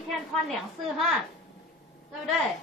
天换两次哈，对不对？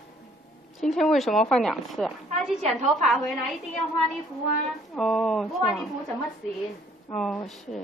今天为什么换两次啊？他去剪头发回来一定要换衣服啊，哦，不。换衣服怎么行？哦，是。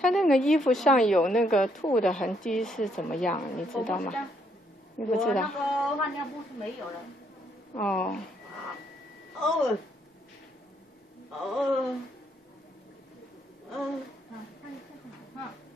他那个衣服上有那个吐的痕迹是怎么样？你知道吗？你不我那知道？个换尿布是没有了。哦，哦，哦，嗯，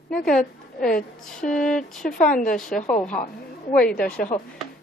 那个呃，吃吃饭的时候哈，喂的时候，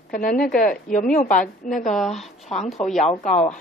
可能那个有没有把那个床头摇高啊？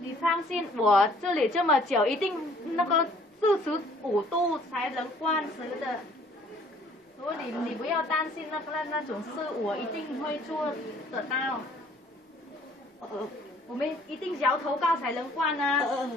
你放心，我这里这么久，一定那个四十五度才能灌食的。所以你你不要担心那个那那种事，我一定会做得到。呃，我们一定摇头高才能灌啊，呃，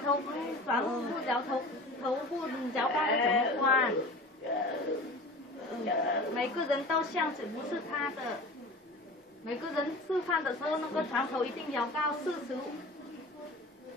头不转不摇头头不摇高怎么灌？每个人都像子，不是他的。每个人吃饭的时候，那个床头一定摇高四十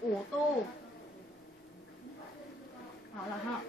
五度。好了哈。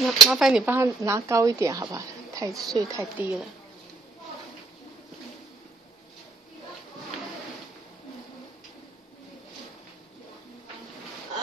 麻麻烦你帮他拿高一点，好吧？太睡太低了。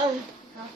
嗯，好，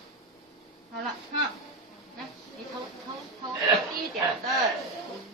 好了，哈，来，你头头头低一点的，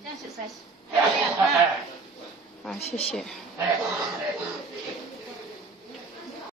这样子才漂亮啊。啊，谢谢。